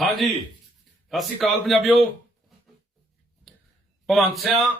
ਹਾਂਜੀ, ਸਤਿ ਸ਼੍ਰੀ ਅਕਾਲ ਪੰਜਾਬੀਓ। ਭਗਵੰਤ ਸਿਆਂ,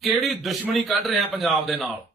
ਕਿਹੜੀ ਦੁਸ਼ਮਣੀ ਕੱਢ ਰਿਹਾ ਪੰਜਾਬ ਦੇ ਨਾਲ?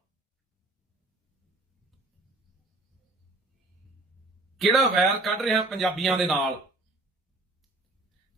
ਕਿਹੜਾ ਵੈਰ ਕੱਢ ਰਿਹਾ ਪੰਜਾਬੀਆਂ ਦੇ ਨਾਲ?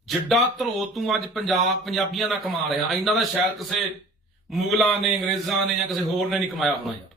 ਜਿੱਡਾ ਧਰੋ ਤੂੰ ਅੱਜ ਪੰਜਾਬ ਪੰਜਾਬੀਆਂ ਦਾ ਕਮਾ ਰਿਹਾ। ਇਹਨਾਂ ਦਾ ਸ਼ਾਇਦ ਕਿਸੇ ਮੁਗਲਾਂ ਨੇ, ਅੰਗਰੇਜ਼ਾਂ ਨੇ ਜਾਂ ਕਿਸੇ ਹੋਰ ਨੇ ਨਹੀਂ ਕਮਾਇਆ ਹੋਣਾ ਯਾਰ।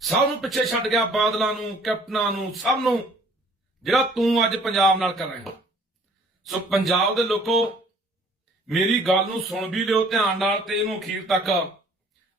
ਸਭ ਨੂੰ ਪਿੱਛੇ ਛੱਡ ਗਿਆ ਬਾਦਲਾਂ ਨੂੰ, ਕੈਪਟਨਾਂ ਨੂੰ, ਸਭ ਨੂੰ ਜਿਹੜਾ ਤੂੰ ਅੱਜ ਪੰਜਾਬ ਨਾਲ ਕਰ ਰਿਹਾ। ਸੋ ਪੰਜਾਬ ਦੇ ਲੋਕੋ, ਮੇਰੀ ਗੱਲ ਨੂੰ ਸੁਣ ਵੀ ਲਿਓ ਧਿਆਨ ਨਾਲ ਤੇ ਇਹਨੂੰ ਅਖੀਰ ਤੱਕ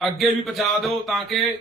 ਅੱਗੇ ਵੀ ਪਹੁੰਚਾ ਦਿਓ ਤਾਂ ਕਿ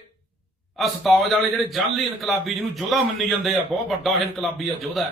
ਆ ਸਤਾਵਜ ਵਾਲੇ ਜਿਹੜੇ ਜਾਲੀ ਇਨਕਲਾਬੀ ਜਿਹਨੂੰ ਯੋਧਾ ਮੰਨੀ ਜਾਂਦੇ ਆ, ਬਹੁਤ ਵੱਡਾ ਇਹ ਇਨਕਲਾਬੀ ਆ ਯੋਧਾ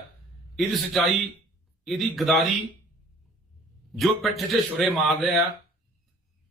ਇਹਦੀ ਸਚਾਈ, ਇਹਦੀ ਗਦਾਰੀ ਜੋ ਪਿੱਠ 'ਚ ਛੁਰੇ ਮਾਰ ਰਿਹਾ,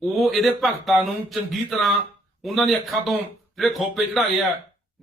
ਉਹ ਇਹਦੇ ਭਗਤਾਂ ਨੂੰ ਚੰਗੀ ਤਰ੍ਹਾਂ ਉਹਨਾਂ ਦੀ ਅੱਖਾਂ ਤੋਂ ਜਿਹੜੇ ਖੋਪੇ ਚੜਾਏ ਆ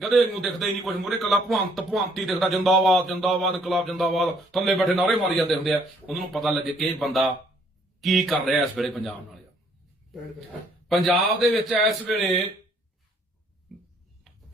ਗਧੇ ਨੂੰ ਦਿਖਦਾ ਹੀ ਨਹੀਂ ਕੁਝ ਮੂਰੇ ਕੱਲਾ ਭਵੰਤ, ਭਵੰਤੀ ਦਿਖਦਾ, ਜਿੰਦਾਬਾਦ ਜਿੰਦਾਬਾਦ ਇਨਕਲਾਬ ਜਿੰਦਾਬਾਦ, ਥੱਲੇ ਬੈਠੇ ਨਾਰੇ ਮਾਰੀ ਜਾਂਦੇ ਹੁੰਦੇ ਆ। ਉਹਨਾਂ ਨੂੰ ਪਤਾ ਲੱਗੇ ਕਿ ਇਹ ਬੰਦਾ ਕੀ ਕਰ ਰਿਹਾ ਇਸ ਵੇਲੇ ਪੰਜਾਬ ਨਾਲ ਪੰਜਾਬ ਦੇ ਵਿੱਚ ਇਸ ਵੇਲੇ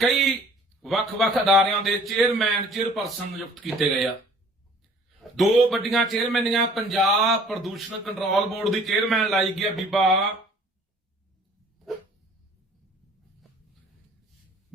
ਕਈ ਵੱਖ-ਵੱਖ ਅਦਾਰਿਆਂ ਦੇ ਚੇਅਰਮੈਨ, ਚੇਅਰਪਰਸਨ ਨਿਯੁਕਤ ਕੀਤੇ ਗਏ ਆ। ਦੋ ਵੱਡੀਆਂ ਚੇਅਰਮੈਨੀਆਂ ਪੰਜਾਬ ਪ੍ਰਦੂਸ਼ਣ ਕੰਟਰੋਲ ਬੋਰਡ ਦੀ ਚੇਅਰਮੈਨ ਲਾਈ ਗਈ ਆ, ਬੀਬਾ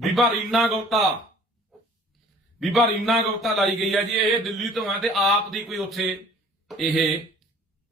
ਬੀਬਾ ਰੀਨਾ ਗੁਪਤਾ ਬੀਬਾ ਰੀਨਾ ਗੁਪਤਾ ਲਾਈ ਗਈ ਹੈ ਜੀ, ਇਹ ਦਿੱਲੀ ਤੋਂ ਆ ਤੇ ਆਪ ਦੀ ਕੋਈ ਉੱਥੇ ਇਹ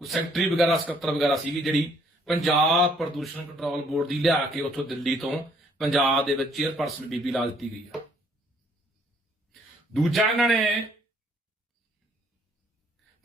ਸੈਕਟਰੀ ਵਗੈਰਾ, ਸਕੱਤਰ ਵਗੈਰਾ ਸੀਗੀ ਜਿਹੜੀ ਪੰਜਾਬ ਪ੍ਰਦੂਸ਼ਣ ਕੰਟਰੋਲ ਬੋਰਡ ਦੀ ਲਿਆ ਕੇ ਉੱਥੋਂ ਦਿੱਲੀ ਤੋਂ ਪੰਜਾਬ ਦੇ ਵਿੱਚ ਚੇਅਰਪਰਸਨ ਬੀਬੀ ਲਾ ਦਿੱਤੀ ਗਈ ਹੈ। ਦੂਜਾ ਇਹਨਾਂ ਨੇ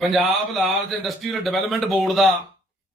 Punjab large industrial development board ਦਾ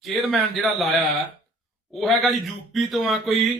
ਚੇਅਰਮੈਨ ਜਿਹੜਾ ਲਾਇਆ ਉਹ ਹੈਗਾ ਜੀ ਯੂਪੀ ਤੋਂ ਆ ਕੋਈ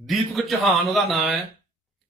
ਦੀਪਕ ਚੌਹਾਨ, ਉਹਦਾ ਨਾਮ ਹੈ।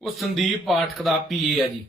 ਉਹ ਸੰਦੀਪ ਪਾਠਕ ਦਾ ਪੀਏ ਹੈ ਜੀ।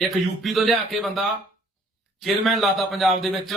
ਇੱਕ ਯੂਪੀ ਤੋਂ ਲਿਆ ਕੇ ਬੰਦਾ, ਚੇਅਰਮੈਨ ਲਾਤਾ ਪੰਜਾਬ ਦੇ ਵਿੱਚ,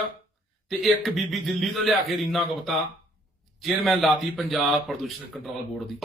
ਤੇ ਇੱਕ ਬੀਬੀ ਦਿੱਲੀ ਤੋਂ ਲਿਆ ਕੇ ਰੀਨਾ ਗੁਪਤਾ, ਚੇਅਰਮੈਨ ਲਾਤੀ ਪੰਜਾਬ ਪ੍ਰਦੂਸ਼ਣ ਕੰਟਰੋਲ ਬੋਰਡ ਦੀ।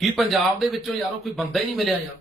ਕੀ ਪੰਜਾਬ ਦੇ ਵਿੱਚੋਂ ਯਾਰੋ ਕੋਈ ਬੰਦਾ ਹੀ ਨਹੀਂ ਮਿਲਿਆ ਯਾਰ?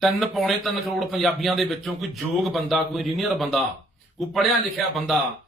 ਤਿੰਨ ਪੌਣੇ ਤਿੰਨ ਕਰੋੜ ਪੰਜਾਬੀਆਂ ਦੇ ਵਿੱਚੋਂ ਕੋਈ ਯੋਗ ਬੰਦਾ, ਕੋਈ ਇੰਜੀਨੀਅਰ ਬੰਦਾ, ਕੋਈ ਪੜ੍ਹਿਆ ਲਿਖਿਆ ਬੰਦਾ,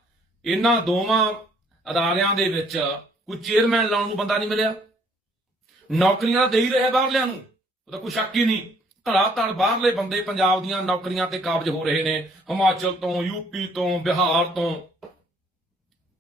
ਇਹਨਾਂ ਦੋਵਾਂ ਅਦਾਰਿਆਂ ਦੇ ਵਿੱਚ ਕੋਈ ਚੇਅਰਮੈਨ ਲਾਉਣ ਨੂੰ ਬੰਦਾ ਨਹੀਂ ਮਿਲਿਆ। ਨੌਕਰੀਆਂ ਤਾਂ ਦੇ ਹੀ ਰਹੇ ਬਾਹਰਲਿਆਂ ਨੂੰ। ਉਹ ਤਾਂ ਕੋਈ ਸ਼ੱਕ ਹੀ ਨਹੀਂ। ਧੜਾ ਧੜ ਬਾਹਰਲੇ ਬੰਦੇ ਪੰਜਾਬ ਦੀਆਂ ਨੌਕਰੀਆਂ ਤੇ ਕਾਬਜ ਹੋ ਰਹੇ ਨੇ। ਹਿਮਾਚਲ ਤੋਂ ਯੂਪੀ ਤੋਂ, ਬਿਹਾਰ ਤੋਂ।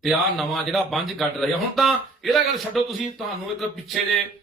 ਤੇ ਆ ਨਵਾਂ ਜਿਹੜਾ ਬੰਜ ਗੱਡ ਰਿਹਾ ਹੁਣ ਤਾਂ ਇਹਦਾ ਗੱਲ ਛੱਡੋ ਤੁਸੀਂ। ਤੁਹਾਨੂੰ ਇੱਕ ਪਿੱਛੇ ਜੇ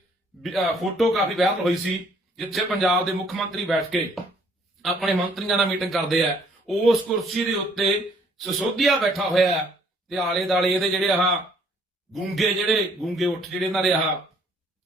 ਫੋਟੋ ਕਾਫੀ ਵਾਇਰਲ ਹੋਈ ਸੀ, ਜਿੱਥੇ ਪੰਜਾਬ ਦੇ ਮੁੱਖ ਮੰਤਰੀ ਬੈਠ ਕੇ ਆਪਣੇ ਮੰਤਰੀਆਂ ਨਾਲ ਮੀਟਿੰਗ ਕਰਦੇ ਆ। ਉਸ ਕੁਰਸੀ ਦੇ ਉੱਤੇ ਸਸੋਦੀਆ ਬੈਠਾ ਹੋਇਆ ਤੇ ਆਲੇ ਦਾਲੇ ਇਹਦੇ ਜਿਹੜੇ ਆ ਗੁੰਗੇ ਜਿਹੜੇ, ਗੁੰਗੇ ਉੱਠ ਜਿਹੜੇ ਇਹਨਾਂ ਦੇ ਆਹ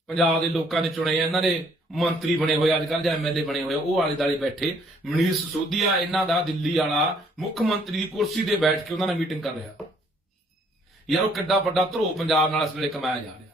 ਪੰਜਾਬ ਦੇ ਲੋਕਾਂ ਨੇ ਚੁਣੇ ਆ, ਇਹਨਾਂ ਦੇ ਮੰਤਰੀ ਬਣੇ ਹੋਏ, ਅੱਜ ਕੱਲ੍ਹ ਜਾਂ ਐਮਐਲਏ ਬਣੇ ਹੋਏ ਉਹ ਆਲੇ ਦਾਲੇ ਬੈਠੇ। ਮਨੀਸ਼ ਸਸੋਧੀਆ ਇਹਨਾਂ ਦਾ ਦਿੱਲੀ ਵਾਲਾ ਮੁੱਖ ਮੰਤਰੀ ਦੀ ਕੁਰਸੀ ਤੇ ਬੈਠ ਕੇ ਉਹਨਾਂ ਨਾਲ ਮੀਟਿੰਗ ਕਰ ਰਿਹਾ। ਯਾਰ ਉਹ ਕਿੱਡਾ ਵੱਡਾ ਧਰੋ ਪੰਜਾਬ ਨਾਲ ਇਸ ਵੇਲੇ ਕਮਾਇਆ ਜਾ ਰਿਹਾ।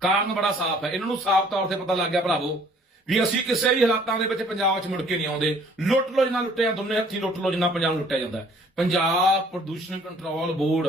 ਕਾਰਨ ਬੜਾ ਸਾਫ਼ ਹੈ। ਇਹਨਾਂ ਨੂੰ ਸਾਫ਼ ਤੌਰ ਤੇ ਪਤਾ ਲੱਗ ਗਿਆ, ਭਰਾਵੋ, ਵੀ ਅਸੀਂ ਕਿਸੇ ਵੀ ਹਾਲਾਤਾਂ ਦੇ ਵਿੱਚ ਪੰਜਾਬ 'ਚ ਮੁੜ ਕੇ ਨਹੀਂ ਆਉਂਦੇ। ਲੁੱਟ ਲੋ ਜਿੰਨਾ ਲੁੱਟਿਆ, ਦੋਨੇ ਹੱਥੀ ਲੁੱਟ ਲੋ ਜਿੰਨਾ ਪੰਜਾਬ ਨੂੰ ਲੁੱਟਿਆ ਜਾਂਦਾ ਪੰਜਾਬ ਪ੍ਰਦੂਸ਼ਣ ਕੰਟਰੋਲ ਬੋਰਡ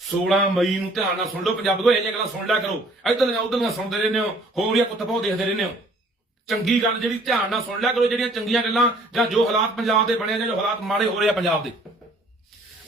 16 ਮਈ ਨੂੰ ਧਿਆਨ ਨਾਲ ਸੁਣ ਲਓ ਪੰਜਾਬੀਓ ਇਹ ਜਿਹੀਆਂ ਗੱਲਾਂ ਸੁਣ ਲਿਆ ਕਰੋ। ਇੱਧਰ ਦੀਆਂ ਉੱਧਰ ਦੀਆਂ ਸੁਣਦੇ ਰਹਿੰਦੇ ਹੋ ਹੋਰ ਜਾਂ ਕੁੱਤਪਾਉ ਦੇਖਦੇ ਰਹਿੰਦੇ ਹੋ। ਚੰਗੀ ਗੱਲ ਜਿਹੜੀ ਧਿਆਨ ਨਾਲ ਸੁਣ ਲਿਆ ਕਰੋ, ਜਿਹੜੀਆਂ ਚੰਗੀਆਂ ਗੱਲਾਂ ਜਾਂ ਜੋ ਹਾਲਾਤ ਪੰਜਾਬ ਦੇ ਬਣੇ ਜਾਂ ਜੋ ਹਾਲਾਤ ਮਾੜੇ ਹੋ ਰਹੇ ਆ ਪੰਜਾਬ ਦੇ।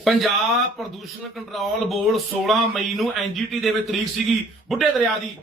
ਪੰਜਾਬ ਪ੍ਰਦੂਸ਼ਣ ਕੰਟਰੋਲ ਬੋਰਡ 16 ਮਈ ਨੂੰ ਐਨਜੀਟੀ ਦੇ ਵਿੱਚ ਤਰੀਕ ਸੀਗੀ, ਬੁੱਢੇ ਦਰਿਆ ਦੀ।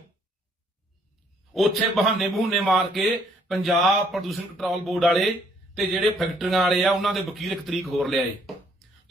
ਉੱਥੇ ਬਹਾਨੇ ਬਹੂਨੇ ਮਾਰ ਕੇ ਪੰਜਾਬ ਪ੍ਰਦੂਸ਼ਣ ਕੰਟਰੋਲ ਬੋਰਡ ਵਾਲੇ ਤੇ ਜਿਹੜੇ ਫੈਕਟਰੀਆਂ ਵਾਲੇ ਆ, ਉਹਨਾਂ ਦੇ ਵਕੀਲ ਇੱਕ ਤਰੀਕ ਹੋਰ ਲਿਆਏ।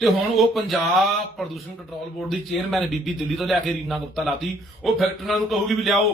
ਤੇ ਹੁਣ ਉਹ ਪੰਜਾਬ ਪ੍ਰਦੂਸ਼ਣ ਕੰਟਰੋਲ ਬੋਰਡ ਦੀ ਚੇਅਰਮੈਨ ਬੀਬੀ ਦਿੱਲੀ ਤੋਂ ਲਿਆ ਕੇ ਰੀਨਾ ਗੁਪਤਾ ਲਾਤੀ। ਉਹ ਫੈਕਟਰੀਆਂ ਨੂੰ ਕਹੂਗੀ ਵੀ ਲਿਆਓ।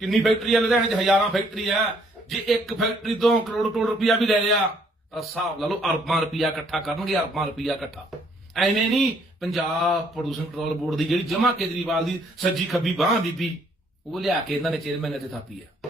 ਕਿੰਨੀ ਫੈਕਟਰੀ ਆ? ਲੁਧਿਆਣੇ 'ਚ ਹਜ਼ਾਰਾਂ ਫੈਕਟਰੀ ਆ। ਜੇ ਇੱਕ ਫੈਕਟਰੀ ਤੋਂ ਕਰੋੜ ਕਰੋੜ ਰੁਪਇਆ ਵੀ ਲੈ ਲਿਆ, ਤਾਂ ਹਿਸਾਬ ਲਾ ਲਓ ਅਰਬਾਂ ਰੁਪਇਆ ਇਕੱਠਾ ਕਰਨਗੇ, ਅਰਬਾਂ ਰੁਪਇਆ ਇਕੱਠਾ। ਐਵੇਂ ਨਹੀਂ ਪੰਜਾਬ ਪ੍ਰਦੂਸ਼ਣ ਕੰਟਰੋਲ ਬੋਰਡ ਦੀ ਜਿਹੜੀ ਜਮਾ ਕੇਜਰੀਵਾਲ ਦੀ ਸੱਜੀ ਖੱਬੀ ਬਾਹ ਬੀਬੀ, ਉਹ ਲਿਆ ਕੇ ਇਹਨਾਂ ਨੇ ਚੇਅਰਮੈਨ ਇੱਥੇ ਥਾਪੀ ਆ।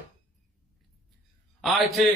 ਆ ਇੱਥੇ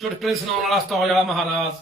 ਚੁਟਕਲੇ ਸੁਣਾਉਣ ਵਾਲਾ ਸਤੌਜ ਵਾਲਾ ਮਹਾਰਾਜ।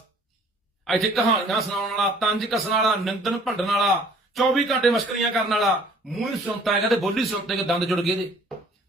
ਇੱਥੇ ਕਹਾਣੀਆਂ ਸੁਣਾਉਣ ਵਾਲਾ, ਤੰਜ ਕੱਸਣ ਵਾਲਾ, ਨਿੰਦਨ ਭੰਡਣ ਵਾਲਾ 24 ਘੰਟੇ ਮਸ਼ਕਰੀਆਂ ਕਰਨ ਵਾਲਾ, ਮੂੰਹ ਹੀ ਸੁਣਤਾ ਹੈਗਾ ਤੇ ਬੋਲੀ ਸੁਣਤੇ ਕਿ ਦੰਦ ਜੁੜ ਗਏ ਦੇ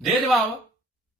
ਦੇ ਜਵਾਬ,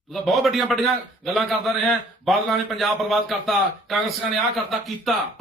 ਤੂੰ ਤਾਂ ਬਹੁਤ ਵੱਡੀਆਂ ਵੱਡੀਆਂ ਗੱਲਾਂ ਕਰਦਾ ਰਿਹਾ, ਬਾਦਲਾਂ ਨੇ ਪੰਜਾਬ ਬਰਬਾਦ ਕਰਤਾ, ਕਾਂਗਰਸੀਆਂ ਨੇ ਆਹ ਕਰਤਾ, ਕੀਤਾ।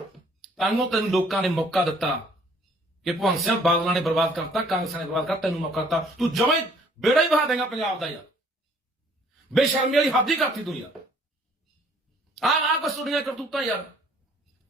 ਤੈਨੂੰ ਤੈਨੂੰ ਲੋਕਾਂ ਨੇ ਮੌਕਾ ਦਿੱਤਾ ਕਿ ਭਗਵੰਤ ਸਿੰਘ ਬਾਦਲਾਂ ਨੇ ਬਰਬਾਦ ਕਰਤਾ, ਕਾਂਗਰਸੀਆਂ ਨੇ ਬਰਬਾਦ ਕਰਤਾ, ਤੈਨੂੰ ਮੌਕਾ ਦਿੱਤਾ। ਤੂੰ ਜਵੇਂ ਬੇੜਾ ਹੀ ਵਹਾ ਦੇਗਾ ਪੰਜਾਬ ਦਾ ਯਾਰ। ਬੇਸ਼ਰਮੀ ਵਾਲੀ ਹੱਦ ਹੀ ਕਰਤੀ ਤੂੰ ਯਾਰ। ਆ ਆ ਕੁਛ ਤੁਹਾਡੀਆਂ ਕਰਤੂਤਾਂ ਯਾਰ।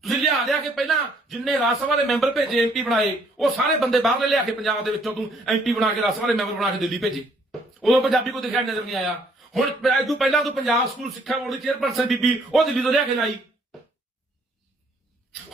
ਤੁਸੀਂ ਲਿਆ ਲਿਆ ਕੇ ਪਹਿਲਾਂ ਜਿੰਨੇ ਰਾਜ ਸਭਾ ਦੇ ਮੈਂਬਰ ਭੇਜੇ ਐਮਪੀ ਬਣਾਏ, ਉਹ ਸਾਰੇ ਬੰਦੇ ਬਾਹਰਲੇ ਲਿਆ ਕੇ ਪੰਜਾਬ ਦੇ ਵਿੱਚੋਂ ਤੂੰ ਐਮਪੀ ਬਣਾ ਕੇ ਰਾਜ ਸਭਾ ਦੇ ਮੈਂਬਰ ਬਣਾ ਕੇ ਦਿੱਲੀ ਭੇਜੇ। ਉਦੋਂ ਪੰਜਾਬੀ ਕੋਈ ਦਿਖਿਆ ਨਜ਼ਰ ਨਹੀਂ ਆਇਆ। ਹੁਣ ਤੂੰ ਪਹਿਲਾਂ ਤੂੰ ਪੰਜਾਬ ਸਕੂਲ ਸਿੱਖਿਆ ਬੋਰਡ ਦੀ ਚੇਅਰਪਰਸਨ ਬੀਬੀ, ਉਹ ਦਿੱਲੀ ਤੋਂ ਲਿਆ ਕੇ ਲਾਈ।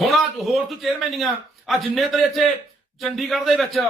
ਹੁਣ ਆ ਹੋਰ ਤੂੰ ਚੇਅਰਮੈਨੀਆਂ ਆ। ਜਿੰਨੇ ਤੇਰੇ ਇੱਥੇ ਚੰਡੀਗੜ੍ਹ ਦੇ ਵਿੱਚ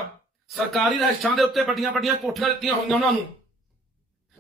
ਸਰਕਾਰੀ ਰਜਿਸਟਰਾਂ ਦੇ ਉੱਤੇ ਵੱਡੀਆਂ ਵੱਡੀਆਂ ਕੋਠੀਆਂ ਦਿੱਤੀਆਂ ਹੋਈਆਂ ਉਹਨਾਂ ਨੂੰ।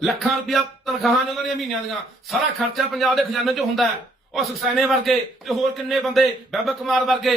ਲੱਖਾਂ ਰੁਪਇਆ ਤਨਖਾਹਾਂ ਨੇ ਉਹਨਾਂ ਦੀਆਂ ਮਹੀਨਿਆਂ ਦੀਆਂ। ਸਾਰਾ ਖਰਚਾ ਪੰਜਾਬ ਦੇ ਖਜ਼ਾਨੇ 'ਚ ਹੁੰਦਾ ਹੈ। ਉਹ ਸੁਖਸੈਨੇ ਵਰਗੇ ਤੇ ਹੋਰ ਕਿੰਨੇ ਬੰਦੇ ਬੈਬਾ ਕੁਮਾਰ ਵਰਗੇ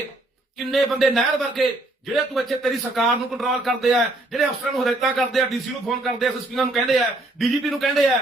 ਕਿੰਨੇ ਬੰਦੇ ਨਹਿਰ ਵਰਗੇ ਜਿਹੜੇ ਤੂੰ ਇੱਥੇ ਤੇਰੀ ਸਰਕਾਰ ਨੂੰ ਕੰਟਰੋਲ ਕਰਦੇ ਆ ਜਿਹੜੇ ਅਫਸਰਾਂ ਨੂੰ ਹਦਾਇਤਾਂ ਕਰਦੇ ਆ ਡੀਸੀ ਨੂੰ ਫੋਨ ਕਰਦੇ ਆ ਐਸਐਸਪੀ ਨੂੰ ਕਹਿੰਦੇ ਆ ਡੀਜੀਪੀ ਨੂੰ ਕਹਿੰਦੇ ਆ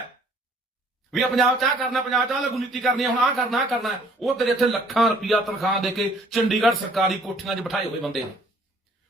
ਵੀ ਆ ਪੰਜਾਬ ਚਾਹ ਕਰਨਾ ਪੰਜਾਬ ਚਾਹ ਲਾਗੂ ਨੀਤੀ ਕਰਨੀ ਆ, ਹੁਣ ਆ ਕਰਨਾ ਆਹ ਕਰਨਾ ਉਹ ਤੇਰੇ ਇੱਥੇ ਲੱਖਾਂ ਰੁਪਇਆ ਤਨਖਾਹ ਦੇ ਕੇ ਚੰਡੀਗੜ੍ਹ ਸਰਕਾਰੀ ਕੋਠੀਆਂ 'ਚ ਬਿਠਾਏ ਹੋਏ ਬੰਦੇ ਨੇ।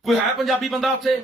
ਕੋਈ ਹੈ ਪੰਜਾਬੀ ਬੰਦਾ ਉੱਥੇ?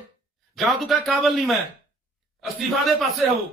ਜਾਂ ਤੂੰ ਕਹ ਕਾਬਲ ਨਹੀਂ ਮੈਂ ਅਸਤੀਫਾ ਦੇ ਪਾਸੇ ਹੋ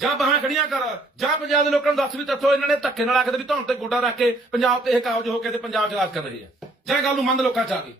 ਜਾਂ ਬਾਹਾਂ ਖੜੀਆਂ ਕਰ, ਜਾਂ ਪੰਜਾਬ ਦੇ ਲੋਕਾਂ ਨੂੰ ਦੱਸ ਵੀ ਤੱਥੋ ਇਹਨਾਂ ਨੇ ਧੱਕੇ ਨਾਲ ਆ ਕੇ ਵੀ ਤੁਹਾਨੂੰ ਤੇ ਗੋਡਾ ਰੱਖ ਕੇ ਪੰਜਾਬ ਤੇ ਇਹ ਕਾਬਜ ਹੋ ਕੇ ਤੇ ਪੰਜਾਬ 'ਚ ਰਾਜ ਕਰ ਰਹੇ ਹੈ ਜਾਂ ਗੱਲ ਨੂੰ ਮੰਨ ਲੋਕਾਂ 'ਚ ਆ ਗਏ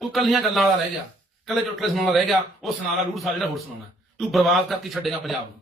ਤੂੰ ਕੱਲੀਆਂ ਗੱਲਾਂ ਵਾਲਾ ਰਹਿ ਗਿਆ ਕੱਲੇ ਚੁਟਕਲੇ ਸੁਣਾਉਣ ਵਾਲਾ ਰਹਿ ਗਿਆ, ਉਹ ਸੁਣਾ ਰੂੜ ਸਾਲ ਜਿਹੜਾ ਹੋਰ ਸੁਣਾਉਣਾ। ਤੂੰ ਬਰਬਾਦ ਕਰਕੇ ਛੱਡੇਗਾ ਪੰਜਾਬ ਨੂੰ।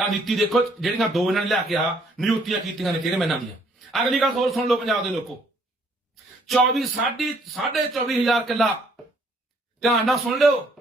ਆ ਨੀਤੀ ਦੇਖੋ, ਜਿਹੜੀਆਂ ਦੋ ਇਹਨਾਂ ਨੇ ਲਿਆ ਕੇ ਆ, ਨਿਯੁਕਤੀਆਂ ਕੀਤੀਆਂ ਨੇ ਕਿਹੜੇ ਮਹੀਨਿਆਂ ਦੀਆਂ। ਅਗਲੀ ਗੱਲ ਹੋਰ ਸੁਣ ਲਓ ਪੰਜਾਬ ਦੇ ਲੋਕੋ। 24 ਸਾਢੇ ਸਾਢੇ 24000 ਕਿੱਲਾ। ਧਿਆਨ ਨਾਲ ਸੁਣ ਲਿਓ।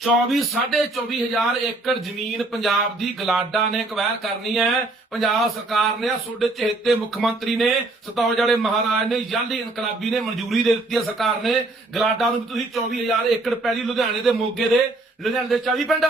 24 ਸਾਢੇ 24000 ਏਕੜ ਜ਼ਮੀਨ ਪੰਜਾਬ ਦੀ ਗਲਾਡਾ ਨੇ ਕਵੈਰ ਕਰਨੀ ਹੈ। ਪੰਜਾਬ ਸਰਕਾਰ ਨੇ ਸੋਡੇ ਚਹੇਤੇ ਮੁੱਖ ਮੰਤਰੀ ਨੇ ਸਤੌਜ ਜਿਹੜੇ ਮਹਾਰਾਜ ਨੇ, ਜਲਦੀ ਇਨਕਲਾਬੀ ਨੇ ਮਨਜ਼ੂਰੀ ਦੇ ਦਿੱਤੀ ਹੈ ਸਰਕਾਰ ਨੇ। ਗਲਾਡਾ ਨੂੰ ਵੀ ਤੁਸੀਂ 24000 ਏਕੜ ਪੈਲੀ ਲੁਧਿਆਣੇ ਦੇ ਮੋਗੇ ਦੇ, ਲੁਧਿਆਣੇ ਦੇ 40 ਪਿੰਡ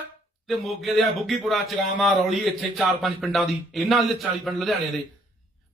ਤੇ ਮੋਗੇ ਦੇ ਆ ਬੁੱਗੀਪੁਰਾ, ਚਗਾਮਾ, ਰੌਲੀ, ਇੱਥੇ 4-5 ਪਿੰਡਾਂ ਦੀ, ਇਹਨਾਂ ਦੇ 40 ਪਿੰਡ ਲੁਧਿਆਣੇ ਦੇ।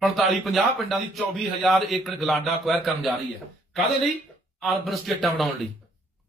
45-50 ਪਿੰਡਾਂ ਦੀ 24000 ਏਕੜ ਗਲਾਡਾ ਅਕਵਾਇਰ ਕਰਨ ਜਾ ਰਹੀ ਹੈ। ਕਾਹਦੇ ਲਈ? ਅਰਬਨ ਸਟੇਟਾਂ ਬਣਾਉਣ ਲਈ।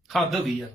ਹੱਦ ਵੀ ਆ।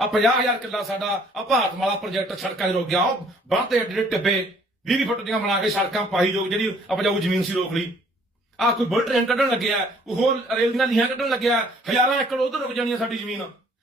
ਆ 50000 ਕਿੱਲਾ ਸਾਡਾ ਆ ਭਾਰਤ ਮਾਲਾ ਪ੍ਰੋਜੈਕਟ ਸੜਕਾਂ 'ਚ ਰੁਕ ਗਿਆ। ਉਹ ਬਣਤੇ ਏਡੇ ਟਿੱਬੇ 20 ਫੁੱਟ ਦੀਆਂ ਬਣਾ ਕੇ ਸੜਕਾਂ ਪਾਈ ਜੋ ਜਿਹੜੀ ਉਪਜਾਊ ਜ਼ਮੀਨ ਸੀ ਰੋਕ ਲਈ। ਆ ਕੋਈ ਬੁਲਟ ਟ੍ਰੇਨ ਕੱਢਣ ਲੱਗਿਆ ਉਹ ਹੋਰ ਰੇਲ ਦੀਆਂ ਲੀਹਾਂ ਕੱਢਣ ਲੱਗਿਆ, ਹਜ਼ਾਰਾਂ ਏਕੜ ਉਧਰ ਰੁਕ ਜਾਣੀ ਸਾਡੀ ਜ਼ਮੀਨ।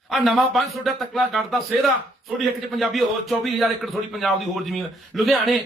ਆ ਨਵਾਂ ਪੰਜ ਤੁਹਾਡਾ ਤਕਲਾ ਕੱਢਦਾ ਸੇਰਾ ਥੋੜੀ ਇੱਕ ਚ ਪੰਜਾਬੀ, ਹੋਰ 24000 ਏਕੜ ਥੋੜੀ ਪੰਜਾਬ ਦੀ ਹੋਰ ਜ਼ਮੀਨ। ਲੁਧਿਆਣੇ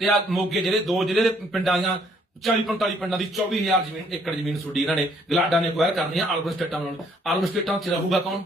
ਤੇ ਆ ਮੋਗੇ ਜਿਹੜੇ ਦੋ ਜ਼ਿਲ੍ਹੇ ਦੇ ਪਿੰਡਾਂ ਦੀਆਂ 40 45 ਪਿੰਡਾਂ ਦੀ 24000 ਜ਼ਮੀਨ, ਏਕੜ ਜ਼ਮੀਨ ਸੁੱਡੀ ਇਹਨਾਂ ਨੇ। ਗਲਾਡਾ ਨੇ ਅਕਵਾਇਰ ਕਰਨੀ ਆ ਆਲਬਨ ਸਟੇਟਾਂ ਨਾਲ ਆਲਬਨ ਸਟੇਟਾਂ 'ਚ ਰਹੂਗਾ ਕੌਣ?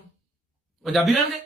ਪੰਜਾਬੀ ਰਹਿਣਗੇ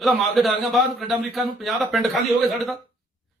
ਇਹਦਾ ਮਾਰਕੀਟ ਆ ਗਿਆ ਬਾਹਰ ਨੂੰ ਕੈਨੇਡਾ ਅਮਰੀਕਾ ਨੂੰ। 50 ਦਾ ਪਿੰਡ ਖਾਲੀ ਹੋ ਗਏ ਸਾਡੇ ਤਾਂ।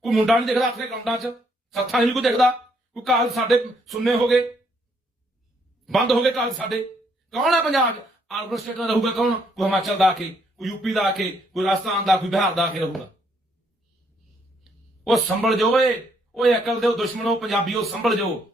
ਕੋਈ ਮੁੰਡਾ ਨਹੀਂ ਦੇਖਦਾ ਆਪਣੇ ਕਾਉਂਟਾਂ 'ਚ। ਸੱਥਾਂ ਨਹੀਂ ਕੋਈ ਦੇਖਦਾ। ਕੋਈ ਕਾਲ ਸਾਡੇ ਸੁੰਨੇ ਹੋ ਗਏ। ਬੰਦ ਹੋ ਗਏ ਕਾਲ ਸਾਡੇ। ਕੌਣ ਹੈ ਪੰਜਾਬ 'ਚ? ਆਲਬਨ ਸਟੇਟ ਦਾ ਰਹੂਗਾ ਕੌਣ? ਕੋਈ ਹਿਮਾਚਲ ਦਾ ਆ ਕੇ, ਕੋਈ ਯੂਪੀ ਦਾ ਆ ਕੇ, ਕੋਈ ਰਾਜਸਥਾਨ ਦਾ, ਕੋਈ ਬਿਹਾਰ ਦਾ ਆ ਕੇ ਰਹੂਗਾ। ਉਹ ਸੰਭਲ ਜੋ ਓਏ। ਓਏ ਅਕਲ ਦੇ ਦੁਸ਼ਮਣੋ, ਪੰਜਾਬੀਓ ਸੰਭਲ ਜੋ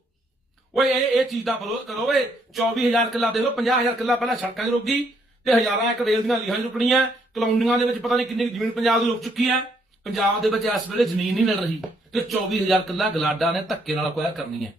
ਓਏ, ਇਹ ਇਹ ਚੀਜ਼ ਦਾ ਵਿਰੋਧ ਕਰੋ ਓਏ। 24000 ਕਿੱਲਾ ਦੇ ਲੋ 50000 ਕਿੱਲਾ ਪਹਿਲਾਂ ਸੜਕਾਂ 'ਚ ਰੁਕੀ ਤੇ ਹਜ਼ਾਰਾਂ ਇੱਕ ਰੇਲ ਦੀਆਂ ਲੀਹਾਂ 'ਚ ਰੁਕਣੀਆਂ ਕਲੋਨੀਆਂ ਦੇ ਵਿੱਚ ਪਤਾ ਨਹੀਂ ਕਿੰਨੀ ਜ਼ਮੀਨ ਪੰਜਾਬ ਦੀ ਰੁਕ ਚੁੱਕੀ ਹੈ। ਪੰਜਾਬ ਦੇ ਵਿੱਚ ਇਸ ਵੇਲੇ ਜ਼ਮੀਨ ਨਹੀਂ ਮਿਲ ਰਹੀ ਤੇ 24000 ਕਿੱਲਾ ਗਲਾਡਾ ਨੇ ਧੱਕੇ ਨਾਲ ਅਕਵਾਇਰ ਕਰਨੀ ਹੈ।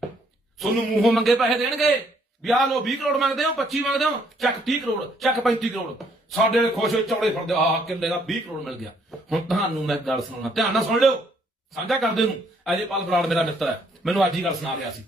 ਤੁਹਾਨੂੰ ਮੂੰਹੋਂ ਮੰਗੇ ਪੈਸੇ ਦੇਣਗੇ। ਵਿਆਹ ਲੋ 20 ਕਰੋੜ ਮੰਗਦੇ ਹੋ 25 ਮੰਗਦੇ ਹੋ, ਚੱਕ 30 ਕਰੋੜ, ਚੱਕ 35 ਕਰੋੜ। ਸਾਡੇ ਖੁਸ਼ ਹੋਏ ਚੌੜੇ ਫਿਰਦੇ ਆਹ ਕਿੱਲੇ ਦਾ 20 ਕਰੋੜ ਮਿਲ ਗਿਆ। ਹੁਣ ਤੁਹਾਨੂੰ ਮੈਂ ਇੱਕ ਗੱਲ ਸੁਣਾਉਣਾ, ਧਿਆਨ ਨਾਲ ਸੁਣ ਲਿਓ। ਸਾਂਝਾ ਕਰਦੇ ਨੂੰ ਅਜੇ ਪਾਲ ਬਰਾੜ ਮੇਰਾ ਮਿੱਤਰ ਹੈ। ਮੈਨੂੰ ਅੱਜ ਹੀ ਗੱਲ ਸੁਣਾ ਰਿਹਾ ਸੀ।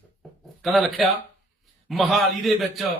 ਕਹਿੰਦਾ, ਰੱਖਿਆ, ਮਹਾਲੀ ਦੇ ਵਿੱਚ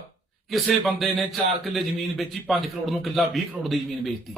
ਕਿਸੇ ਬੰਦੇ ਨੇ 4 ਕਿੱਲੇ ਜ਼ਮੀਨ ਵੇਚੀ 5 ਕਰੋੜ ਨੂੰ ਕਿੱਲਾ 20 ਕਰੋੜ ਦੀ ਜ਼ਮੀਨ ਵੇਚਤੀ।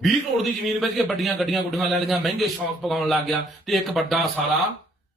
20 ਕਰੋੜ ਦੀ ਜ਼ਮੀਨ ਵੇਚ ਕੇ ਵੱਡੀਆਂ ਗੱਡੀਆਂ ਗੁੱਡੀਆਂ ਲੈ ਲਈਆਂ, ਮਹਿੰਗੇ ਸ਼ੌਂਕ ਪਗਾਉਣ ਲੱਗ ਗਿਆ ਤੇ ਇੱਕ ਵੱਡਾ ਸਾਰਾ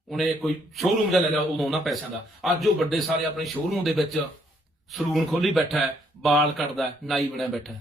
ਉਹਨੇ ਕੋਈ ਸ਼ੋਰੂਮ ਜਿਹਾ ਲੈ ਲਿਆ ਉਦੋਂ ਉਹਨਾਂ ਪੈਸਿਆਂ ਦਾ। ਅੱਜ ਉਹ ਵੱਡੇ ਸਾਰੇ ਆਪਣੇ ਸ਼ੋਰੂਮ ਦੇ ਵਿੱਚ ਸਲੂਨ ਖੋਲੀ ਬੈਠਾ ਹੈ ਬਾਲ ਕੱਟਦਾ ਨਾਈ ਬਣਿਆ ਬੈਠਾ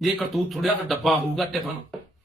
ਜੇ ਕਰਤੂਤ ਥੋੜਿਆ ਤਾਂ ਡੱਬਾ ਹੋਊਗਾ ਟਿਫਨ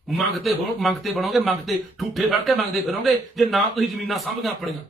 ਮੰਗਤੇ ਹੋ ਮੰਗਤੇ ਬਣੋਗੇ ਮੰਗਤੇ ਠੂਠੇ ਫੜ ਕੇ ਮੰਗਦੇ ਫਿਰੋਗੇ, ਜੇ ਨਾ ਤੁਸੀਂ ਜ਼ਮੀਨਾਂ ਸਾਂਭੀਆਂ ਆਪਣੀਆਂ,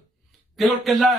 ਤੇ ਹੁਣ ਕਿੱਲਾ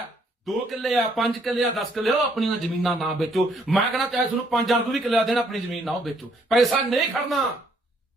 ਹੈ, ਦੋ ਕਿੱਲੇ ਆ ਪੰਜ ਕਿੱਲੇ ਆ 10 ਕਿੱਲੇ ਆ, ਉਹ ਆਪਣੀਆਂ ਜ਼ਮੀਨਾਂ ਨਾ ਵੇਚੋ। ਮੈਂ ਕਹਿੰਦਾ ਚਾਹੇ ਤੁਹਾਨੂੰ ਪੰਜ ਹਜ਼ਾਰ ਵੀ ਕਿੱਲਾ ਦੇਣਾ ਆਪਣੀ ਜ਼ਮੀਨ ਨਾ ਉਹ ਵੇਚੋ। ਪੈਸਾ ਨਹੀਂ ਖੜਨਾ।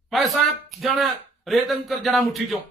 ਪੈਸਾ ਜਾਣਾ ਰੇਤ ਨੂੰ ਕਰ ਜਾਣਾ ਮੁੱਠੀ ਚੋਂ।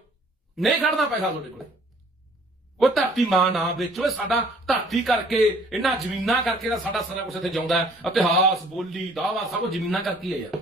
ਨਹੀਂ ਖੜਨਾ ਪੈਸਾ ਤੁਹਾਡੇ ਕੋਲ। ਉਹ ਧਰਤੀ ਮਾਂ ਨਾ ਵੇਚੋ ਸਾਡਾ ਧਰਤੀ ਕਰਕੇ ਇਹਨਾਂ ਜ਼ਮੀਨਾਂ ਕਰਕੇ ਤਾਂ ਸਾਡਾ ਸਾਰਾ ਕੁਝ ਇੱਥੇ ਜਾਉਂਦਾ ਹੈ। ਇਤਿਹਾਸ ਬੋਲੀ ਦਾਵਾ ਸਭ ਕੁਝ ਜ਼ਮੀਨਾਂ ਕਰਕੇ ਹੈ ਯਾਰ।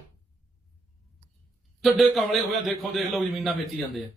ਤੁਹਾਡੇ ਕਮਲੇ ਹੋਇਆ ਦੇਖੋ ਦੇਖ ਲਓ ਜ਼ਮੀਨਾਂ ਵੇਚੀ ਜਾਂਦੇ ਆ।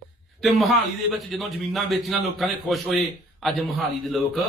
ਤੇ ਮੋਹਾਲੀ ਦੇ ਵਿੱਚ ਜਦੋਂ ਜ਼ਮੀਨਾਂ ਵੇਚੀਆਂ ਲੋਕਾਂ ਨੇ ਖੁਸ਼ ਹੋਏ। ਅੱਜ ਮੋਹਾਲੀ ਦੇ ਲੋਕ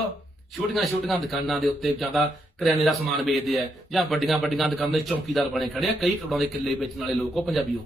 ਛੋਟੀਆਂ ਛੋਟੀਆਂ ਦੁਕਾਨਾਂ ਦੇ ਉੱਤੇ ਜ਼ਿਆਦਾ ਕਰਿਆਨੇ ਦਾ ਸਮਾਨ ਵੇਚਦੇ ਆ ਜਾਂ ਵੱਡੀਆਂ ਵੱਡੀਆਂ ਦੁਕਾਨਾਂ ਦੇ ਚੌਕੀਦਾਰ ਬਣੇ ਖੜੇ ਆ, ਕਈ ਕਰੋੜਾਂ ਦੇ ਕਿੱਲੇ ਵੇਚਣ ਵਾਲੇ ਲੋਕ ਉਹ ਪੰਜਾਬੀ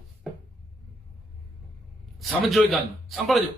ਸਮਝੋ ਇਹ ਗੱਲ, ਸੰਭਲ ਜੋ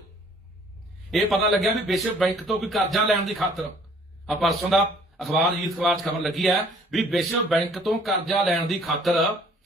ਇਹ ਪਤਾ ਲੱਗਿਆ ਵੀ ਵਿਸ਼ਵ ਬੈਂਕ ਤੋਂ ਕੋਈ ਕਰਜ਼ਾ ਲੈਣ ਦੀ ਖਾਤਰ। ਆ ਪਰਸੋਂ ਦਾ ਅਖਬਾਰ ਜੀਤ ਅਖਬਾਰ 'ਚ ਖਬਰ ਲੱਗੀ ਹੈ ਵੀ ਵਿਸ਼ਵ ਬੈਂਕ ਤੋਂ ਕਰਜ਼ਾ ਲੈਣ ਦੀ ਖਾਤਰ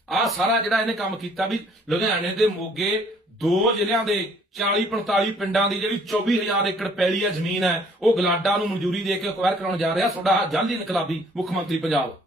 ਆ ਸਾਰਾ ਜਿਹੜਾ ਇਹਨੇ ਕੰਮ ਕੀਤਾ ਵੀ ਲੁਧਿਆਣੇ ਦੇ ਮੋਗੇ ਦੋ ਜ਼ਿਲ੍ਹਿਆਂ ਦੇ 40 45 ਪਿੰਡਾਂ ਦੀ ਜਿਹੜੀ 24000 ਏਕੜ ਪੈਲੀ ਹੈ, ਜ਼ਮੀਨ ਹੈ, ਉਹ ਗਲਾਡਾ ਨੂੰ ਮਨਜ਼ੂਰੀ ਦੇ ਕੇ ਅਕਵਾਇਰ ਕਰਾਉਣ ਜਾ ਰਿਹਾ ਤੁਹਾਡਾ ਜਲਦੀ ਇਨਕਲਾਬੀ ਮੁੱਖ ਮੰਤਰੀ ਪੰਜਾਬ।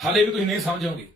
ਹਾਲੇ ਵੀ ਤੁਸੀਂ ਨਹੀਂ ਸਮਝੋਗੇ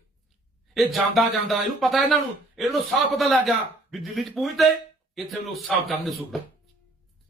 ਇਹ ਜਾਂਦਾ ਜਾਂਦਾ, ਇਹਨੂੰ ਪਤਾ ਇਹਨਾਂ ਨੂੰ ਇਹਨਾਂ ਨੂੰ ਸਾਫ਼ ਪਤਾ ਲੱਗ ਗਿਆ ਵੀ ਦਿੱਲੀ 'ਚ ਪਹੁੰਚਦੇ ਇੱਥੇ ਲੋਕ ਸਾਫ਼ ਕਰਨਗੇ ਸੂਬੇ।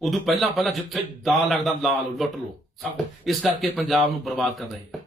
ਉਦੋਂ ਪਹਿਲਾਂ ਪਹਿਲਾਂ ਜਿੱਥੇ ਦਾ ਲੱਗਦਾ ਲਾ ਲਓ ਲੁੱਟ ਲਓ, ਸਭ ਇਸ ਕਰਕੇ ਪੰਜਾਬ ਨੂੰ ਬਰਬਾਦ ਕਰ ਰਹੇ ਆ।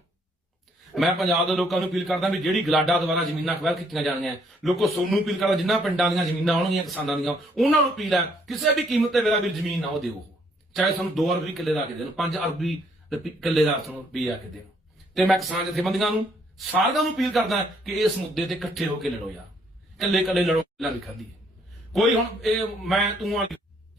ਮੈਂ ਪੰਜਾਬ ਦੇ ਲੋਕਾਂ ਨੂੰ ਅਪੀਲ ਕਰਦਾ ਵੀ ਜਿਹੜੀ ਗਲਾਡਾ ਦੁਆਰਾ ਜ਼ਮੀਨਾਂ ਅਕਵਾਇਰ ਕੀਤੀਆਂ ਜਾਣਗੀਆਂ, ਲੋਕੋ ਸੋਨੂੰ ਅਪੀਲ ਕਰਦਾ, ਜਿੰਨਾ ਪਿੰਡਾਂ ਦੀਆਂ ਜ਼ਮੀਨਾਂ ਹੋਣਗੀਆਂ ਕਿਸਾਨਾਂ ਦੀਆਂ, ਉਹਨਾਂ ਨੂੰ ਅਪੀਲ ਹੈ, ਕਿਸੇ ਵੀ ਕੀਮਤ ਤੇ ਮੇਰਾ ਵੀ ਜ਼ਮੀਨ ਨਾ ਉਹ ਦਿਓ। ਚਾਹੇ ਤੁਹਾਨੂੰ 2 ਅਰਬੀ ਕਿੱਲੇ ਦਾ ਕੇ ਦੇਣ 5 ਅਰਬੀ ਰੁਪਈ- ਕਿੱਲੇ ਦਾ ਤੁਹਾਨੂੰ ਰੁਪਈਆ ਆ ਕੇ ਦੇਣ। ਤੇ ਮੈਂ ਕਿਸਾਨ ਜਥੇਬੰਦੀਆਂ ਨੂੰ ਸਾਰਿਆਂ ਨੂੰ ਅਪੀਲ ਕਰਦਾ ਕਿ ਇਸ ਮੁੱਦੇ ਤੇ ਇਕੱਠੇ ਹੋ ਕੇ ਲੜੋ ਯਾਰ। ਇਕੱਲੇ ਇਕੱਲੇ ਲੜੋ ਪਹਿਲਾਂ ਵੀ ਖਾਦੀ। ਕੋਈ ਹੁਣ ਇਹ ਮੈਂ, ਤੂੰ ਵਾਲੀ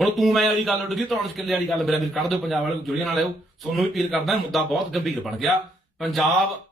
ਹੁਣ ਤੂੰ ਮੈਂ ਵਾਲੀ ਗੱਲ ਉੱਡ ਗਈ ਤੌਣ ਕਿੱਲੇ ਵਾਲੀ ਗੱਲ ਮੇਰਾ ਵੀਰ ਕੱਢ ਦਿਓ, ਪੰਜਾਬ ਵਾਲੇ ਜੁੜੀਆਂ ਨਾਲ ਆਇਓ ਤੁਹਾਨੂੰ ਵੀ ਅਪੀਲ ਕਰਦਾ, ਮੁੱਦਾ ਬਹੁਤ ਗੰਭੀਰ ਬਣ ਗਿਆ। ਪੰਜਾਬ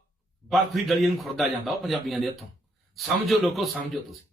ਬਰਫ ਦੀ ਡਲੀਆਂ ਨੂੰ ਖੁਰਦਾ ਜਾਂਦਾ ਉਹ ਪੰਜਾਬੀਆਂ ਦੇ ਹੱਥੋਂ। ਸਮਝੋ ਲੋਕੋ, ਸਮਝੋ ਤੁਸੀਂ।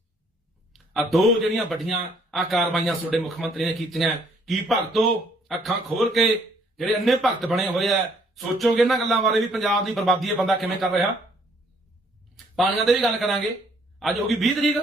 ਆ ਦੋ ਜਿਹੜੀਆਂ ਵੱਡੀਆਂ ਆ ਕਾਰਵਾਈਆਂ ਤੁਹਾਡੇ ਮੁੱਖ ਮੰਤਰੀ ਨੇ ਕੀਤੀਆਂ, ਕੀ ਭਗਤੋ ਅੱਖਾਂ ਖੋਲ ਕੇ ਜਿਹੜੇ ਅੰਨੇ ਭਗਤ ਬਣੇ ਹੋਏ ਆ, ਸੋਚੋਗੇ ਇਹਨਾਂ ਗੱਲਾਂ ਬਾਰੇ ਵੀ ਪੰਜਾਬ ਦੀ ਬਰਬਾਦੀ ਇਹ ਬੰਦਾ ਕਿਵੇਂ ਕਰ ਰਿਹਾ? ਪਾਣੀਆਂ ਦੇ ਵੀ ਗੱਲ ਕਰਾਂਗੇ। ਅੱਜ ਹੋ ਗਈ 20 ਤਰੀਕ।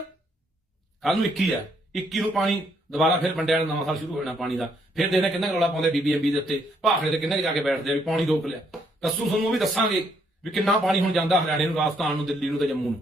ਕੱਲ ਨੂੰ 21 ਹੈ 21 ਨੂੰ ਪਾਣੀ ਦੁਬਾਰਾ ਫਿਰ ਵੰਡਿਆ ਦਾ ਨਵਾਂ ਸਾਲ ਸ਼ੁਰੂ ਹੋ ਜਾਣਾ ਪਾਣੀ ਦਾ। ਫਿਰ ਦੇਖਣਾ ਕਿੰਨਾ ਕੁ ਰੌਲਾ ਪਾਉਂਦੇ ਬੀਬੀਐਮਬੀ ਦੇ ਉੱਤੇ। ਭਾਖੜੇ ਤੇ ਕਿੰਨੇ ਕੁ ਜਾ ਕੇ ਬੈਠਦੇ ਆ ਵੀ ਪਾਣੀ ਰੋਕ ਲਿਆ। ਦੱਸੂ ਤੁਹਾਨੂੰ ਉਹ ਵੀ ਦੱਸਾਂਗੇ ਵੀ ਕਿੰਨਾ ਪਾਣੀ ਹੁਣ ਜਾਂਦਾ ਹਰਿਆਣੇ ਨੂੰ, ਰਾਜਸਥਾਨ ਨੂੰ, ਦਿੱਲੀ ਨੂੰ ਤੇ ਜੰਮੂ ਨੂੰ।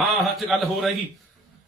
ਹਾਂ ਹੱਥ ਗੱਲ ਹੋ ਰਹੀ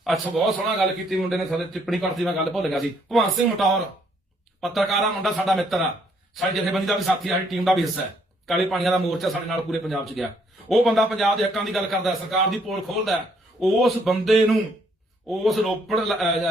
ਅੱਛਾ ਬਹੁਤ ਸੋਹਣਾ ਗੱਲ ਕੀਤੀ ਮੁੰਡੇ ਨੇ, ਸਾਡੇ ਟਿੱਪਣੀ ਕਰਤੀ ਮੈਂ ਗੱਲ ਭੁੱਲ ਗਿਆ ਸੀ। ਭਗਵੰਤ ਸਿੰਘ ਮਟੌਰ, ਪੱਤਰਕਾਰਾ ਮੁੰਡਾ ਸਾਡਾ ਮਿੱਤਰ ਆ। ਸਾਡੀ ਜਥੇਬੰਦੀ ਦਾ ਵੀ ਸਾਥੀ ਆ, ਸਾਡੀ ਟੀਮ ਦਾ ਵੀ ਹਿੱਸਾ ਹੈ। ਕਾਲੇ ਪਾਣੀਆਂ ਦਾ ਮੋਰਚਾ ਸਾਡੇ ਨਾਲ ਪੂਰੇ ਪੰਜਾਬ 'ਚ ਗਿਆ। ਉਹ ਬੰਦਾ ਪੰਜਾਬ ਦੇ ਹੱਕਾਂ ਦੀ ਗੱਲ ਕਰਦਾ ਸਰਕਾਰ ਦੀ ਪੋਲ ਖੋਲਦਾ ਉਸ ਬੰਦੇ ਨੂੰ, ਉਸ ਰੋਪੜ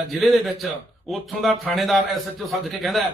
ਜ਼ਿਲ੍ਹੇ ਦੇ ਵਿੱਚ ਉੱਥੋਂ ਦਾ ਥਾਣੇਦਾਰ ਐਸਐਚਓ ਸੱਦ ਕੇ ਕਹਿੰਦਾ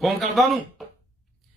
ਫੋਨ ਕਰਦਾ ਉਹਨੂੰ।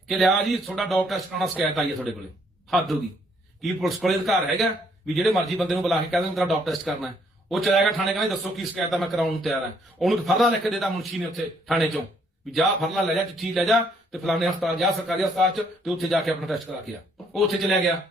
ਕਿ ਲਿਆ ਜੀ, ਤੁਹਾਡਾ ਡੋਪ ਟੈਸਟ ਕਰਾਉਣਾ ਸ਼ਿਕਾਇਤ ਆਈ ਹੈ ਤੁਹਾਡੇ ਕੋਲੇ। ਹੱਦ ਹੋ ਗਈ। ਕੀ ਪੁਲਿਸ ਕੋਲੇ ਅਧਿਕਾਰ ਹੈਗਾ ਵੀ ਜਿਹੜੇ ਮਰਜ਼ੀ ਬੰਦੇ ਨੂੰ ਬੁਲਾ ਕੇ ਕਹਿੰਦੇ ਤੇਰਾ ਡੋਪ ਟੈਸਟ ਕਰਨਾ ਹੈ। ਉਹ ਚਲਾ ਗਿਆ ਥਾਣੇ, ਕਹਿੰਦਾ ਦੱਸੋ ਕੀ ਸ਼ਿਕਾਇਤ ਆ, ਮੈਂ ਕਰਾਉਣ ਨੂੰ ਤਿਆਰ ਹਾਂ। ਉਹਨੂੰ ਫਰਲਾ ਲਿਖ ਕੇ ਦੇਦਾ ਮੁਨਸ਼ੀ ਨੇ ਉੱਥੇ ਥਾਣੇ ਚੋਂ, ਵੀ ਜਾ ਫਰਲਾ ਲੈ ਜਾ, ਚਿੱਠੀ ਲੈ ਜਾ ਤੇ ਫਲਾਣੇ ਹਸਪਤਾਲ ਜਾ, ਸਰਕਾਰੀ ਹਸਪਤਾਲ ਚ ਤੇ ਉੱਥੇ ਜਾ ਕੇ ਆਪਣਾ ਟੈਸਟ ਕਰਾ ਕੇ ਆ। ਉਹ ਉੱਥੇ ਚਲਿਆ ਗਿਆ।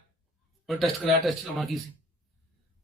ਉਹ ਟੈਸਟ ਕਰਾਇਆ, ਟੈਸਟ ਲਾਉਣਾ ਕੀ ਸੀ?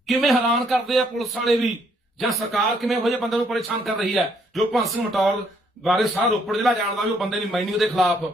ਕਿਵੇਂ ਹੈਰਾਨ ਕਰਦੇ ਆ ਪੁਲਿਸ ਵਾਲੇ ਵੀ? ਜਾਂ ਸਰਕਾਰ ਕਿਵੇਂ ਹੋ ਜੇ ਬੰਦੇ ਨੂੰ ਪਰੇਸ਼ਾਨ ਕਰ ਰਹੀ ਹੈ? ਜੋ ਭੰਸ ਸਿੰਘ ਮਟੌਲ ਬਾਰੇ ਸਾਹ ਰੋਪੜ ਜ਼ਿਲ੍ਹਾ ਜਾਣਦਾ ਵੀ ਉਹ ਬੰਦੇ ਦੀ ਮਾਈਨਿੰਗ ਦੇ ਖਿਲਾਫ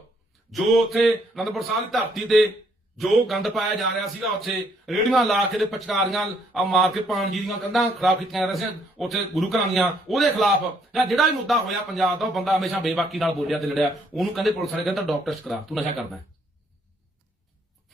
ਜੋ ਉੱਥੇ ਅਨੰਦਪੁਰ ਸਾਹਿਬ ਦੀ ਧਰਤੀ ਤੇ ਜੋ ਗੰਦ ਪਾਇਆ ਜਾ ਰਿਹਾ ਸੀਗਾ, ਉੱਥੇ ਰੇੜੀਆਂ ਲਾ ਕੇ ਤੇ ਪਚਕਾਰੀਆਂ ਆ ਮਾਰ ਕੇ ਪਾਣ ਜੀ ਦੀਆਂ ਕੰਧਾਂ ਖਰਾਬ ਕੀਤੀਆਂ ਜਾ ਰਹੀਆਂ ਸੀ, ਉੱਥੇ ਗੁਰੂ ਘਰਾਂ ਦੀਆਂ, ਉਹਦੇ ਖਿਲਾਫ ਜਾਂ ਜਿਹੜਾ ਵੀ ਮੁੱਦਾ ਹੋਇਆ ਪੰਜਾਬ ਦਾ, ਉਹ ਬੰਦਾ ਹਮੇਸ਼ਾ ਬੇਬਾਕੀ ਨਾਲ ਬੋਲਿਆ ਤੇ ਲੜਿਆ। ਉਹਨੂੰ ਕਹਿੰਦੇ ਪੁਲਿਸ ਵਾਲੇ ਕਹਿੰਦਾ ਡਾਕਟਰ ਟੈਸਟ ਕਰਾ ਤੂੰ ਨਸ਼ਾ ਕਰਦਾ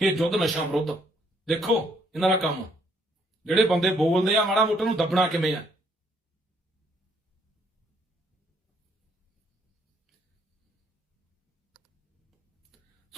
ਇਹ ਜੁੱਧ ਨਸ਼ਾ ਵਿਰੁੱਧ। ਦੇਖੋ, ਇਹਨਾਂ ਦਾ ਕੰਮ। ਜਿਹੜੇ ਬੰਦੇ ਬੋਲਦੇ ਆ, ਮਾੜਾ ਮੋਟਾ ਨੂੰ ਦੱਬਣਾ ਕਿਵੇਂ ਆ?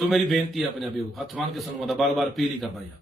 ਸੋ ਮੇਰੀ ਬੇਨਤੀ ਆ ਪੰਜਾਬੀਓ ਹੱਥ ਮੰਨ ਕੇ ਸਾਨੂੰ ਦਾ ਬਾਰ-ਬਾਰ ਅਪੀਲ ਹੀ ਕਰਦਾ ਯਾਰ,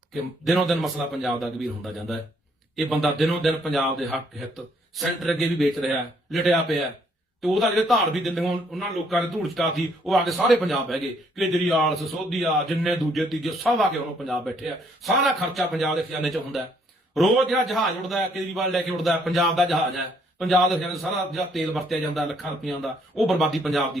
ਕਿ ਦਿਨੋਂ ਦਿਨ ਮਸਲਾ ਪੰਜਾਬ ਦਾ ਗੰਭੀਰ ਹੁੰਦਾ ਜਾਂਦਾ ਹੈ। ਇਹ ਬੰਦਾ ਦਿਨੋਂ ਦਿਨ ਪੰਜਾਬ ਦੇ ਹੱਕ, ਹਿੱਤ, ਸੈਂਟਰ ਅੱਗੇ ਵੀ ਵੇਚ ਰਿਹਾ ਹੈ, ਲਟਿਆ ਪਿਆ ਹੈ। ਤੇ ਉਹਦਾ ਜਿਹੜੇ ਧਾੜ ਵੀ ਦਿੱਲੀੋਂ ਉਹਨਾਂ ਲੋਕਾਂ ਨੇ ਧੂੜ ਚਕਾਤੀ, ਉਹ ਆ ਕੇ ਸਾਰੇ ਪੰਜਾਬ ਬਹਿ ਗਏ। ਕੇਜਰੀਵਾਲ ਸਸੋਦੀਆ ਜਿੰਨੇ ਦੂਜੇ, ਤੀਜੇ, ਸਭ ਆ ਕੇ ਉਹਨੂੰ ਪੰਜਾਬ ਬੈਠੇ ਆ। ਸਾਰਾ ਖਰਚਾ ਪੰਜਾਬ ਦੇ ਖਜ਼ਾਨੇ 'ਚ ਹੁੰਦਾ ਰੋਜ਼ ਜਿਹੜਾ ਜਹਾਜ਼ ਉੱਡਦਾ ਹੈ, ਕੇਜਰੀਵਾਲ ਲੈ ਕੇ ਉੱਡਦਾ ਪੰਜਾਬ ਦਾ ਜਹਾਜ਼ ਹੈ। ਪੰਜਾਬ ਦੇ ਖਜ਼ਾਨੇ ਸਾਰਾ ਜਿਹੜਾ ਤੇਲ ਵਰਤਿਆ ਜਾਂਦਾ, ਲੱਖਾਂ ਰੁਪਈਆਂ ਦਾ, ਉਹ ਬਰਬਾਦੀ ਪੰਜਾਬ ਦੀ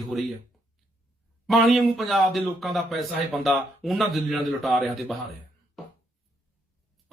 ਹੋ ਰਹੀ ਹੈ। ਪਾਣੀ ਵਾਂਗੂ ਪੰਜਾਬ ਦੇ ਲੋਕਾਂ ਦਾ ਪੈਸਾ ਇਹ ਬੰਦਾ ਉਹਨਾਂ ਦਿੱਲੀਆਂ ਦੇ ਲੁਟਾ ਰਿਹਾ ਤੇ ਬਹਾ ਰਿਹਾ।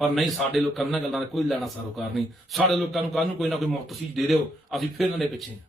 ਪਰ ਨਹੀਂ, ਸਾਡੇ ਲੋਕਾਂ ਨੂੰ ਇਹਨਾਂ ਗੱਲਾਂ ਦਾ ਕੋਈ ਲੈਣਾ ਸਰੋਕਾਰ ਨਹੀਂ। ਸਾਡੇ ਲੋਕਾਂ ਨੂੰ ਕੱਲ ਨੂੰ ਕੋਈ ਨਾ ਕੋਈ ਮੁਫਤ ਚੀਜ਼ ਦੇ ਦਿਓ, ਅਸੀਂ ਫਿਰ ਇਹਨਾਂ ਦੇ ਪਿੱਛੇ ਹਾਂ।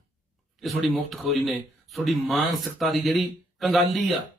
ਇਹ ਤੁਹਾਡੀ ਮੁਫਤਖੋਰੀ ਨੇ, ਤੁਹਾਡੀ ਮਾਨਸਿਕਤਾ ਦੀ ਜਿਹੜੀ ਕੰਗਾਲੀ ਆ,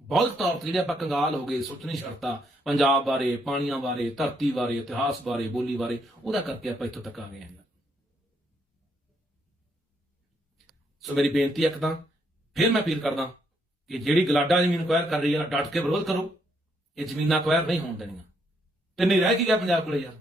ਬਹੁਤ ਤੌਰ ਤੇ ਜਿਹੜੇ ਆਪਾਂ ਕੰਗਾਲ ਹੋ ਗਏ, ਸੋਚਣੀ ਛੱਡਤਾ ਪੰਜਾਬ ਬਾਰੇ, ਪਾਣੀਆਂ ਬਾਰੇ, ਧਰਤੀ ਬਾਰੇ, ਇਤਿਹਾਸ ਬਾਰੇ, ਬੋਲੀ ਬਾਰੇ, ਉਹਦਾ ਕਰਕੇ ਆਪਾਂ ਇੱਥੋਂ ਤੱਕ ਆ ਗਏ ਹਾਂ। ਸੋ ਮੇਰੀ ਬੇਨਤੀ ਇੱਕ ਤਾਂ, ਫਿਰ ਮੈਂ ਅਪੀਲ ਕਰਦਾ ਕਿ ਜਿਹੜੀ ਗਲਾਡਾ ਜ਼ਮੀਨ ਅਕਵਾਇਰ ਕਰ ਰਹੀ ਹੈ ਡਟ ਕੇ ਵਿਰੋਧ ਕਰੋ। ਇਹ ਜ਼ਮੀਨਾਂ ਅਕਵਾਇਰ ਨਹੀਂ ਹੋਣ ਦੇਣੀਆਂ। ਤੇ ਨਹੀਂ ਰਹਿ ਕੀ ਗਿਆ ਪੰਜਾਬ ਕੋਲੇ ਯਾਰ?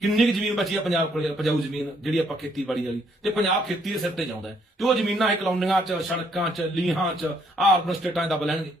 ਕਿੰਨੀ ਕੁ ਜ਼ਮੀਨ ਬਚੀ ਆ ਪੰਜਾਬ ਕੋਲੇ ਉਪਜਾਊ ਜ਼ਮੀਨ, ਜਿਹੜੀ ਆਪਾਂ ਖੇਤੀਬਾੜੀ ਵਾਲੀ। ਤੇ ਪੰਜਾਬ ਖੇਤੀ ਦੇ ਸਿਰ ਤੇ ਜਾਉਂਦਾ ਹੈ। ਤੇ ਉਹ ਜ਼ਮੀਨਾਂ ਇਹ ਕਲੋਨੀਆਂ 'ਚ, ਸੜਕਾਂ 'ਚ, ਲੀਹਾਂ 'ਚ, ਆਹ ਸਟੇਟਾਂ 'ਚ ਦੱਬ ਲੈਣਗੇ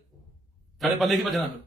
ਸਾਡੇ ਪੱਲੇ ਕੀ ਬਚਣਾ ਫਿਰ?